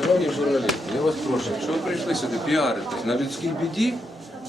Шановні журналісти, я вас прошу, якщо ви прийшли сюди піаритись на людській біді,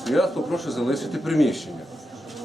то я вас попрошу залишити приміщення.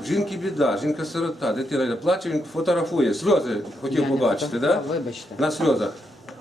Жінки біда, жінка сирота, дитина йде, плаче, він фотографує. Сльози хотів Я не побачити, так? фотографував, вибачте. На сльозах.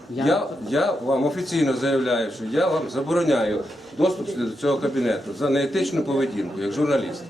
Я Я, я вам офіційно заявляю, що я вам забороняю доступ сюди до цього кабінету за неетичну поведінку, як журналіст.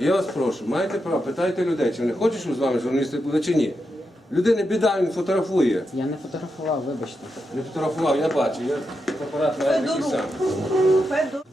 Я вас прошу, маєте право, питайте людей, чи вони хочуть, щоб з вами журналісти були чи ні. Людини біда, він фотографує. Я не фотографував, вибачте. Не фотографував, я бачу, я апарат маю такий сам.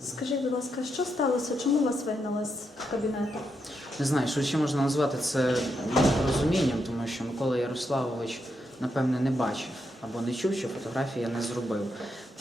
Скажіть, будь ласка, що сталося? Чому вас вигнали з кабінету? Не знаю, що ще можна назвати це розумінням, тому що Микола Ярославович, напевне, не бачив або не чув, що фотографії я не зробив.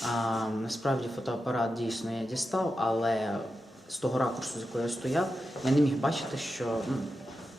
А, насправді фотоапарат дійсно я дістав, але з того ракурсу, з якого я стояв, я не міг бачити, що ну,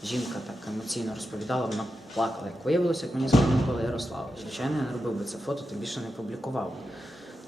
жінка так емоційно розповідала, вона плакала. Як виявилося, як мені сказав Микола Ярославович. Звичайно, я не робив би це фото, тим більше не публікував.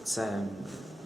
Це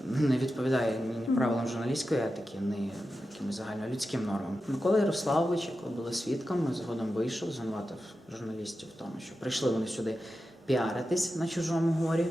не відповідає ні, правилам журналістської етики, ні якимось загальнолюдським нормам. Микола Ярославович, ви були свідками, згодом вийшов, звинуватив журналістів в тому, що прийшли вони сюди піаритись на чужому горі.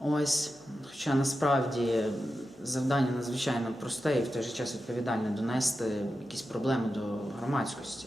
Ось, хоча насправді завдання надзвичайно просте і в той же час відповідальне донести якісь проблеми до громадськості.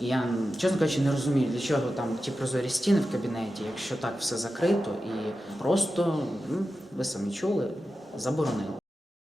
І я, чесно кажучи, не розумію, для чого там ті прозорі стіни в кабінеті, якщо так все закрито і просто, ну, ви самі чули, заборонили.